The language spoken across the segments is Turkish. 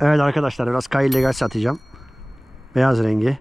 Evet arkadaşlar biraz kay illegal satacağım. Beyaz rengi.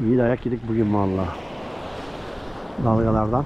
İyi dayak yedik bugün valla. Dalgalardan.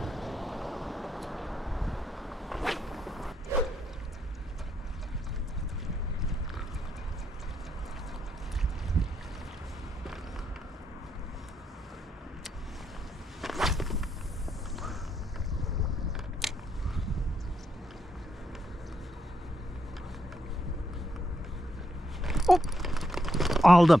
Aldım.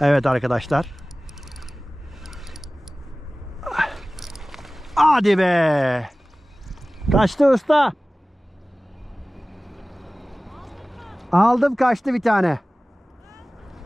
Evet arkadaşlar. Hadi be. Kaçtı usta. Aldım kaçtı bir tane.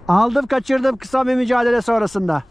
Aldım kaçırdım kısa bir mücadele sonrasında.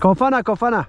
Kofana kofana.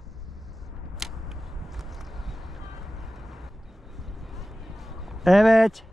Evet.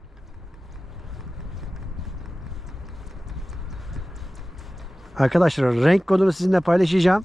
Arkadaşlar renk kodunu sizinle paylaşacağım.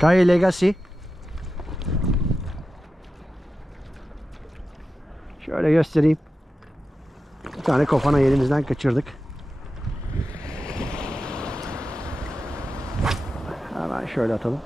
Kai Legacy. Şöyle göstereyim. Bir tane kofana elimizden kaçırdık. Hemen şöyle atalım.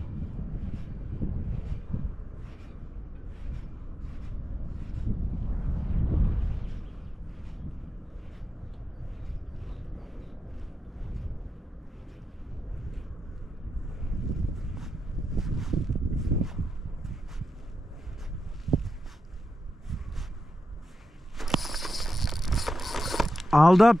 Aldım.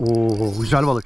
Oo güzel balık.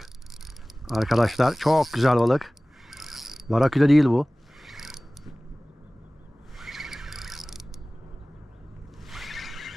Arkadaşlar çok güzel balık. Baraküda değil bu.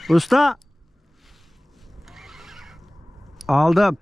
Usta. Aldım.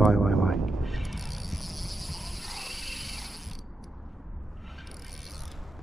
Vay vay vay.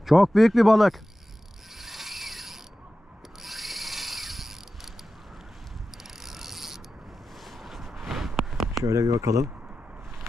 Çok büyük bir balık. Şöyle bir bakalım.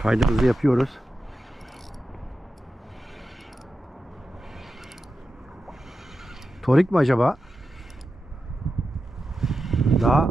Kaydımızı yapıyoruz. Torik mi acaba? Daha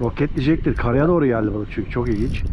roketleyecektir. Karaya doğru geldi balık çünkü çok ilginç.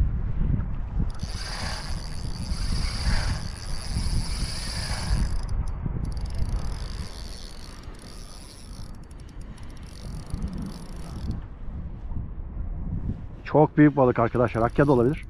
Çok büyük balık arkadaşlar. Akya da olabilir.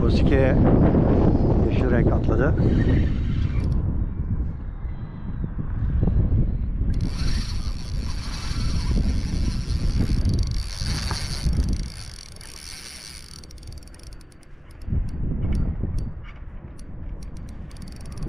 Kosike yeşil renk atladı.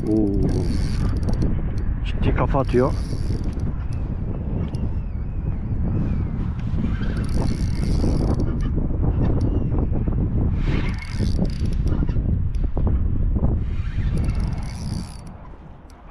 Oo. Ciddi kafa atıyor.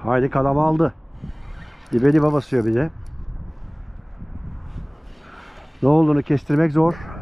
Haydi kalama aldı. Dibe dibe basıyor bir de. Ne olduğunu kestirmek zor.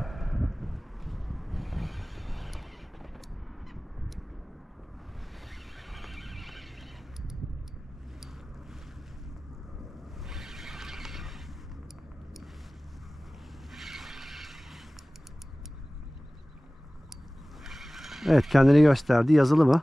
Evet kendini gösterdi. Yazılı mı?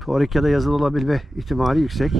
Torika'da yazılı olabilme ihtimali yüksek.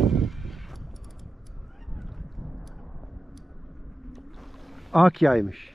Ak yaymış.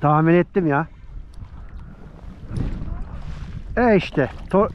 Tahmin ettim ya. E işte. To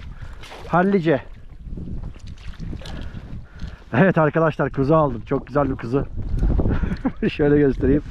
Hallice. Evet arkadaşlar kuzu aldım. Çok güzel bir kuzu. Şöyle göstereyim.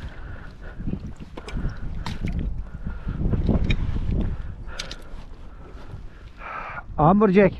Amberjack.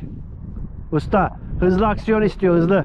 Usta hızlı aksiyon istiyor hızlı.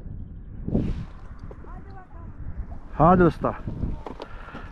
Hadi usta.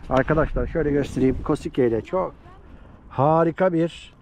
Arkadaşlar şöyle göstereyim. Kosike ile çok harika bir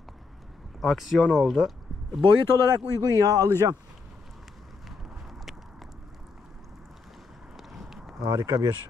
aksiyon oldu. Boyut olarak uygun ya alacağım. Harika bir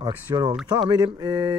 aksiyon oldu. Tahminim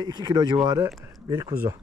2 kilo civarı bir kuzu.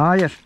Hayır.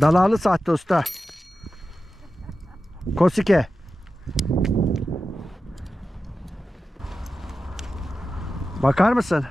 Dalalı sahte usta. Kosike. Bakar mısın?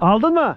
Aldın mı?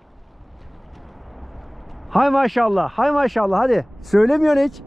Hay maşallah, hay maşallah hadi. Söylemiyorsun hiç.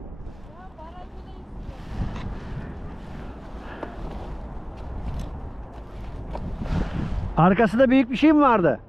Arkasında büyük bir şey mi vardı?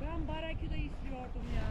Ben Barakü'de istiyordum ya.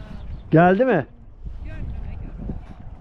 Geldi mi?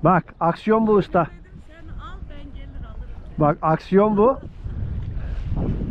Bak aksiyon bu usta. Dedim sen al ben gelir alırım. Bak aksiyon bu.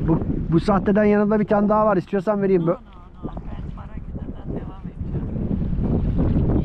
Bu, bu sahteden yanında bir tane daha var. İstiyorsan vereyim. No, no, Bö- no. Ben Barakü'den devam edeceğim.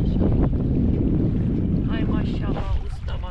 İnşallah. Hay maşallah ustama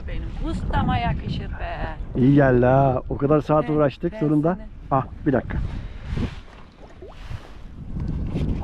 Ustama yakışır be. İyi geldi ha. O kadar saat Ben- uğraştık ben sonunda. seni- Ah bir dakika.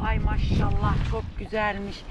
Ay maşallah çok güzelmiş.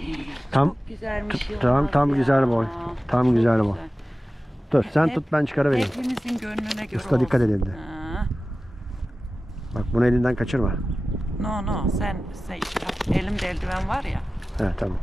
Tam- çok güzelmiş Yılmaz Tam tam ya. güzel boy. Tam Çok güzel boy. Dur sen Hep- tut ben çıkarıvereyim. Hepimizin gönlüne göre Usta dikkat olsun. edin de. Ha. Bak bunu elinden kaçırma. No no sen, sen elimde eldiven var ya. He tamam.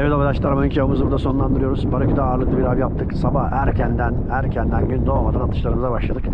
Evet arkadaşlar bugünkü avımızı burada sonlandırıyoruz. Barakü'de ağırlıklı bir av yaptık. Sabah erkenden erkenden gün doğmadan atışlarımıza başladık.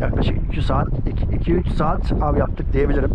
Yaklaşık 2 saat 2-3 saat av yaptık diyebilirim.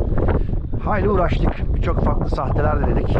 Hayli uğraştık. Birçok farklı sahteler denedik.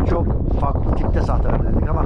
Birçok farklı tipte sahteler denedik ama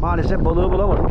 maalesef balığı bulamadık.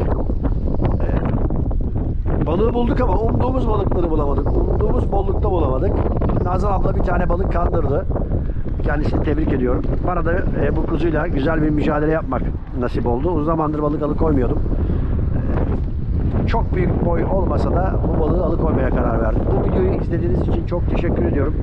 Balığı bulduk ama umduğumuz balıkları bulamadık. Umduğumuz bollukta bulamadık. Nazan abla bir tane balık kandırdı. Kendisini tebrik ediyorum. Bana da e, bu kuzuyla güzel bir mücadele yapmak nasip oldu. Uzun zamandır balık alıkoymuyordum. E, çok büyük boy olmasa da bu balığı alıkoymaya karar verdim. Bu videoyu izlediğiniz için çok teşekkür ediyorum.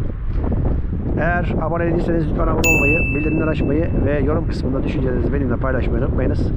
Eğer abone değilseniz lütfen abone olmayı, bildirimleri açmayı ve yorum kısmında düşüncelerinizi benimle paylaşmayı unutmayınız.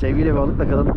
Sevgiyle balıkla kalın.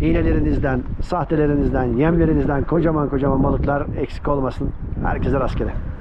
İğnelerinizden, sahtelerinizden, yemlerinizden kocaman kocaman balıklar eksik olmasın. Herkese rastgele.